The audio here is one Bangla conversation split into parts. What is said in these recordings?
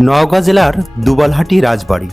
নওগাঁ জেলার দুবালহাটি রাজবাড়ি,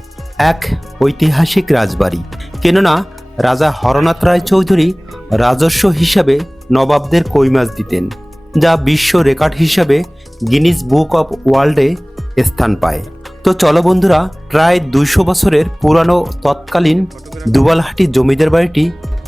এক ঐতিহাসিক রাজবাড়ি। কেননা, রাজা হরনাথ রায় চৌধুরী রাজস্ব হিসাবে নবাবদের কই মাছ দিতেন, যা বিশ্ব রেকর্ড হিসাবে গিনিস বুক অফ ওয়ার্ল্ডে স্থান পায়। তো চলো বন্ধুরা, প্রায় দুইশো বছরের পুরানো তৎকালীন দুবালহাটি জমিদার বাড়িটি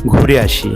ঘুরে আসি।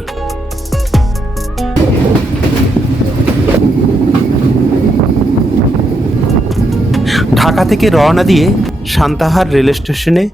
ঢাকা থেকে রওনা দিয়ে সান্তাহার রেল স্টেশনে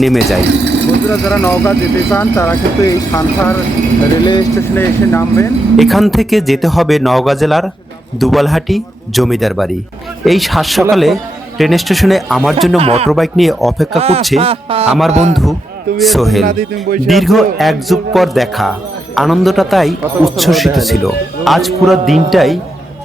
নেমে যাই বন্ধুরা যারা নওগাঁ যেতে চান তারা কিন্তু এই সান্থার রেলওয়ে স্টেশনে এসে নামবেন। এখান থেকে যেতে হবে নওগাঁ জেলার দুবালহাটি জমিদার বাড়ি। এই সাত সকালে ট্রেন স্টেশনে আমার জন্য মোটর বাইক নিয়ে অপেক্ষা করছে আমার বন্ধু সোহেল। দীর্ঘ এক যুগ পর দেখা। আনন্দটা তাই উচ্ছ্বসিত ছিল। আজ পুরো দিনটাই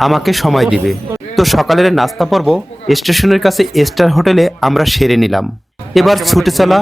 আমাকে সময় দিবে। তো সকালের নাস্তা পর্ব স্টেশনের কাছে স্টার হোটেলে আমরা সেরে নিলাম। এবার ছুটে চলা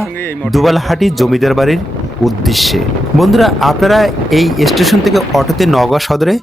দুবালহাটি জমিদার বাড়ির উদ্দেশ্যে। বন্ধুরা আপনারা এই স্টেশন থেকে অটোতে নওগাঁ সদরে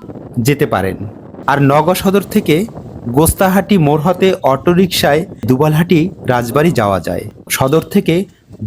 যেতে পারেন। আর নওগাঁ সদর থেকে গোস্তাহাটি মোড় হতে অটোরিকশায় দুবালহাটি রাজবাড়ি যাওয়া যায়। সদর থেকে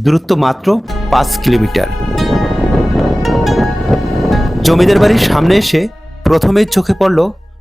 দূরত্ব মাত্র পাঁচ কিলোমিটার। জমিদার বাড়ির সামনে এসে প্রথমেই চোখে পড়ল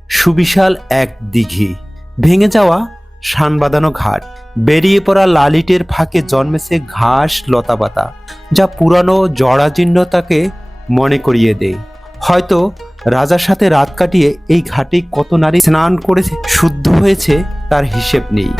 সুবিশাল এক দিঘি। ভেঙে যাওয়া শান বাঁধানো ঘাট, বেরিয়ে পড়া লালিটের ফাঁকে জন্মেছে ঘাস লতাপাতা, যা পুরানো জরাজীর্ণতাকে মনে করিয়ে দেয়। হয়তো রাজার সাথে রাত কাটিয়ে এই ঘাটে কত নারী স্নান করেছে, শুদ্ধ হয়েছে তার হিসেব নেই।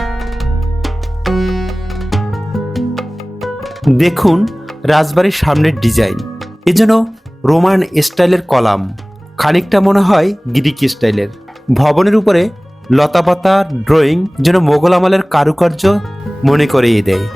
দেখুন রাজবাড়ির সামনের ডিজাইন। এজন্য রোমান স্টাইলের কলাম। খানিকটা মনে হয় গ্রিক স্টাইলের। ভবনের উপরে লতাপাতা ড্রয়িং যেন মোগল আমলের কারুকার্য মনে করিয়ে দেয়।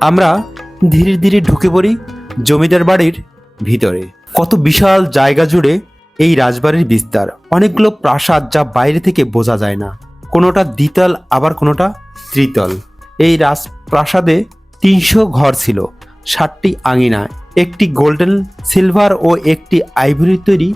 আমরা ধীরে ধীরে ঢুকে পড়ি জমিদার বাড়ির ভিতরে। কত বিশাল জায়গা জুড়ে এই রাজবাড়ির বিস্তার। অনেকগুলো প্রাসাদ যা বাইরে থেকে বোঝা যায় না। কোনোটা দ্বিতল, আবার কোনোটা ত্রিতল। এই রাজপ্রাসাদে তিনশো ঘর ছিল। ষাটটি আঙিনা, একটি গোল্ডেন সিলভার ও একটি আইভরি তৈরি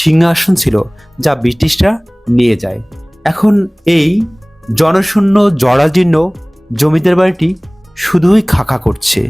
সিংহাসন ছিল যা ব্রিটিশরা নিয়ে যায়। এখন এই জনশূন্য জরাজীর্ণ জমিদার বাড়িটি শুধুই খাকা করছে,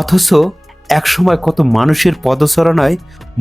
অথচ একসময় কত মানুষের পদচারণায়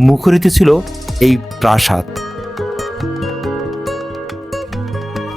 মুখরিত ছিল এই প্রাসাদ।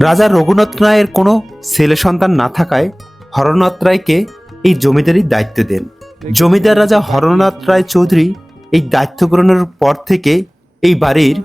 রাজা রঘুনাথ রায়ের কোনো ছেলে সন্তান না থাকায় হরনাথ রায়কে এই জমিদারির দায়িত্ব দেন। জমিদার রাজা হরনাথ রায় চৌধুরী এই দায়িত্ব গ্রহণের পর থেকে এই বাড়ির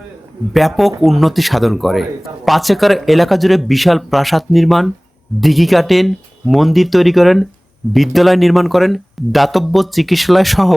ব্যাপক উন্নতি সাধন করে। পাঁচ একর এলাকা জুড়ে বিশাল প্রাসাদ নির্মাণ, দিঘি কাটেন, মন্দির তৈরি করেন, বিদ্যালয় নির্মাণ করেন, দাতব্য চিকিৎসালয় সহ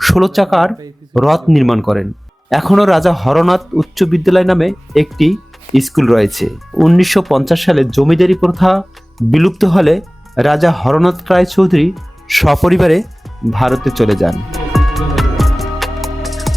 ষোলো চাকার রথ নির্মাণ করেন। এখনও রাজা হরনাথ উচ্চ বিদ্যালয় নামে একটি স্কুল রয়েছে। উনিশশো পঞ্চাশ সালে জমিদারি প্রথা বিলুপ্ত হলে রাজা হরনাথ রায় চৌধুরী সপরিবারে ভারতে চলে যান।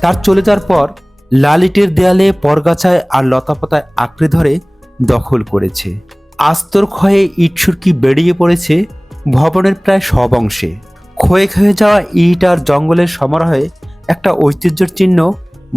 তার চলে যাওয়ার পর লালিটের দেয়ালে পরগাছায় আর লতাপাতায় আঁকড়ে ধরে দখল করেছে। আস্তর ক্ষয়ে ইট সুরকি বেরিয়ে পড়েছে ভবনের প্রায় সব অংশে। ক্ষয়ে ক্ষয়ে যাওয়া ইট আর জঙ্গলের সমারোহে একটা ঐতিহ্যের চিহ্ন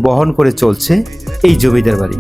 বহন করে চলছে এই জমিদার বাড়ি।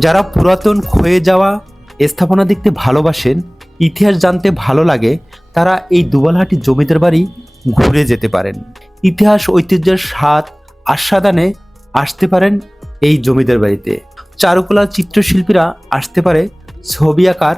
যারা পুরাতন ক্ষয়ে যাওয়া স্থাপনা দেখতে ভালোবাসেন, ইতিহাস জানতে ভালো লাগে, তারা এই দুবালহাটি জমিদার বাড়ি ঘুরে যেতে পারেন। ইতিহাস, ঐতিহ্যের স্বাদ, আস্বাদানে আসতে পারেন এই জমিদার বাড়িতে। চারুকলা চিত্রশিল্পীরা আসতে পারে ছবি আঁকার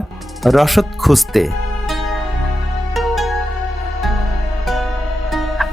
রসদ খুঁজতে।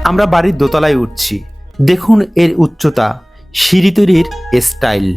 আমরা বাড়ির দোতলায় উঠছি। দেখুন এর উচ্চতা, সিঁড়ি তৈরির স্টাইল।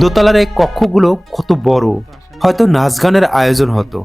দোতলার এই কক্ষগুলো কত বড়। হয়তো নাচ গানের আয়োজন হতো।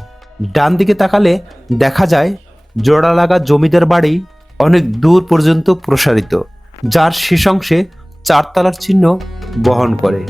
ডান দিকে তাকালে দেখা যায়, জোড়া লাগা জমিদার বাড়ি অনেক দূর পর্যন্ত প্রসারিত, যার শেষ অংশে চারতলার চিহ্ন বহন করে।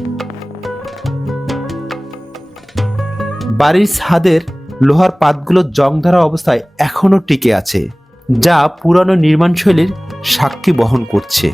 বাড়ির ছাদের লোহার পাতগুলো জং ধরা অবস্থায় এখনও টিকে আছে, যা পুরানো নির্মাণশৈলীর সাক্ষী বহন করছে।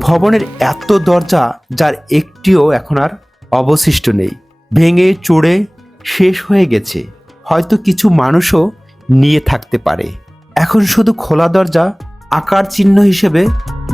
ভবনের এত দরজা যার একটিও এখন আর অবশিষ্ট নেই। ভেঙে চড়ে শেষ হয়ে গেছে। হয়তো কিছু মানুষও নিয়ে থাকতে পারে। এখন শুধু খোলা দরজা আকার চিহ্ন হিসেবে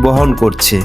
বহন করছে।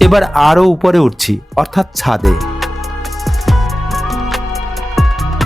এবার আরও উপরে উঠছি, অর্থাৎ ছাদে।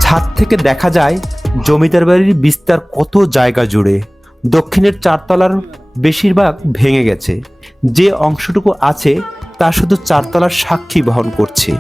ছাদ থেকে দেখা যায় জমিদার বাড়ির বিস্তার কত জায়গা জুড়ে। দক্ষিণের চারতলার বেশিরভাগ ভেঙে গেছে। যে অংশটুকু আছে, তা শুধু চারতলার সাক্ষী বহন করছে।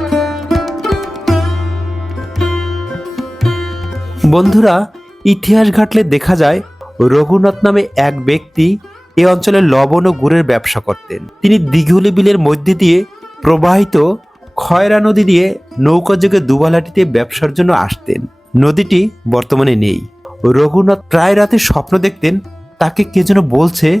বন্ধুরা, ইতিহাস ঘাটলে দেখা যায়, রঘুনাথ নামে এক ব্যক্তি এ অঞ্চলে লবণ ও গুড়ের ব্যবসা করতেন। তিনি দিঘুলি বিলের মধ্যে দিয়ে প্রবাহিত খয়রা নদী দিয়ে নৌকা যোগে দুবালাটিতে ব্যবসার জন্য আসতেন। নদীটি বর্তমানে নেই। রঘুনাথ প্রায় রাতে স্বপ্ন দেখতেন তাকে কে যেন বলছে,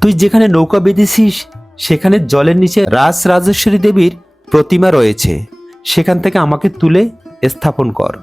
তুই যেখানে নৌকা বেঁধেছিস, সেখানে জলের নিচে রাজ রাজেশ্বরী দেবীর প্রতিমা রয়েছে। সেখান থেকে আমাকে তুলে স্থাপন কর।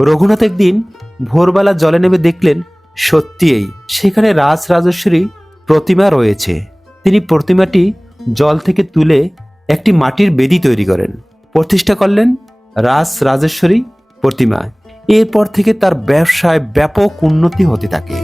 রঘুনাথ একদিন ভোরবেলা জলে নেমে দেখলেন সত্যিই সেখানে রাজ রাজেশ্বরী প্রতিমা রয়েছে। তিনি প্রতিমাটি জল থেকে তুলে একটি মাটির বেদি তৈরি করেন। প্রতিষ্ঠা করলেন রাজ রাজেশ্বরী প্রতিমা। এরপর থেকে তার ব্যবসায় ব্যাপক উন্নতি হতে থাকে।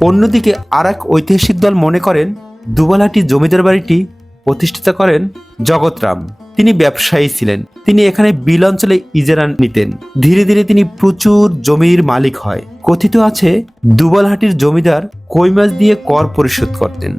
অন্যদিকে আর এক ঐতিহাসিক দল মনে করেন, দুবালাটি জমিদার বাড়িটি প্রতিষ্ঠিত করেন জগৎরাম তিনি ব্যবসায়ী ছিলেন। তিনি এখানে বিল অঞ্চলে ইজারা নিতেন। ধীরে ধীরে তিনি প্রচুর জমির মালিক হয়। কথিত আছে, দুবালহাটির জমিদার কই মাছ দিয়ে কর পরিশোধ করতেন।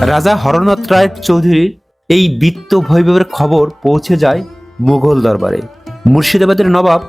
রাজা হরনাথ রায় চৌধুরীর এই বিত্ত বৈভবের খবর পৌঁছে যায় মুঘল দরবারে। মুর্শিদাবাদের নবাব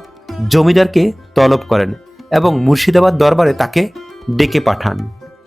জমিদারকে তলব করেন এবং মুর্শিদাবাদ দরবারে তাকে ডেকে পাঠান।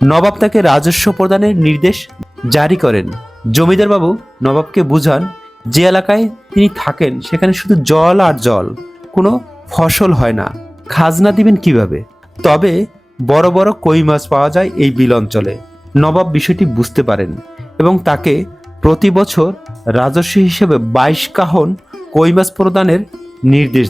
নবাব তাকে রাজস্ব প্রদানের নির্দেশ জারি করেন। জমিদার বাবু নবাবকে বুঝান, যে এলাকায় তিনি থাকেন সেখানে শুধু জল আর জল, কোনো ফসল হয় না। খাজনা দিবেন কীভাবে? তবে বড় বড় কই মাছ পাওয়া যায় এই বিল অঞ্চলে। নবাব বিষয়টি বুঝতে পারেন এবং তাকে প্রতি বছর রাজস্ব হিসেবে বাইশ কাহন কই মাছ প্রদানের নির্দেশ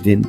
দিন।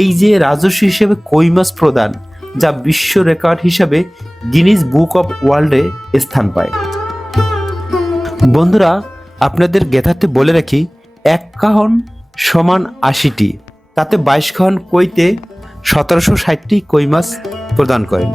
এই যে রাজস্ব হিসেবে কই মাছ প্রদান, যা বিশ্ব রেকর্ড হিসাবে গিনিস বুক অফ ওয়ার্ল্ডে স্থান পায়। বন্ধুরা, আপনাদের গেথাতে বলে রাখি, এক কাহন সমান আশিটি, তাতে বাইশ কাহন কইতে সতেরোশো ষাটটি কই মাছ প্রদান করেন।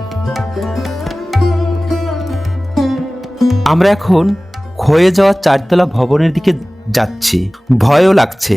আমরা এখন ক্ষয়ে যাওয়া চারতলা ভবনের দিকে যাচ্ছি। ভয়ও লাগছে।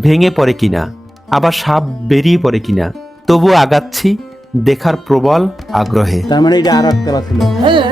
ভেঙে পড়ে কিনা আবার সাপ বেরিয়ে পড়ে কিনা তবু আগাচ্ছি দেখার প্রবল আগ্রহে। তার মানে এটা আর একতলা ছিল। হ্যাঁ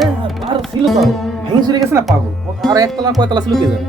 আর ছিল তো। ভেঙে চুরে গেছে না পাগল? আর একতলা কয়তলা ছিল কে জানে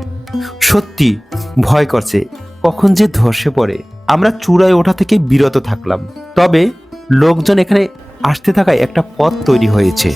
সত্যি ভয় করছে কখন যে ধসে পড়ে। আমরা চূড়ায় ওঠা থেকে বিরত থাকলাম। তবে লোকজন এখানে আসতে থাকায় একটা পথ তৈরি হয়েছে।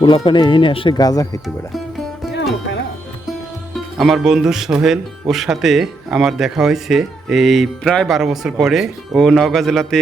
পোলাপানে এনে আসে গাঁজা খেতে বেড়া। আমার বন্ধু সোহেল, ওর সাথে আমার দেখা হয়েছে। এই প্রায় বারো বছর পরে ও নওগাঁ জেলাতে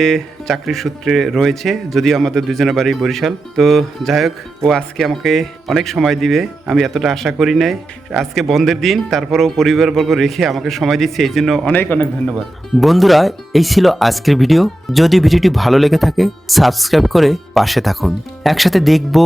চাকরি সূত্রে রয়েছে, যদিও আমাদের দুজনের বাড়ি বরিশাল। তো যাই হোক, ও আজকে আমাকে অনেক সময় দিবে, আমি এতটা আশা করি নাই। আজকে বন্ধের দিন, তারপরেও পরিবারবর্গ রেখে আমাকে সময় দিচ্ছে, এই জন্য অনেক অনেক ধন্যবাদ। বন্ধুরা, এই ছিল আজকের ভিডিও। যদি ভিডিওটি ভালো লেগে থাকে, সাবস্ক্রাইব করে পাশে থাকুন। একসাথে দেখব,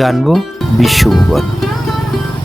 জানব, বিশ্বভুবন।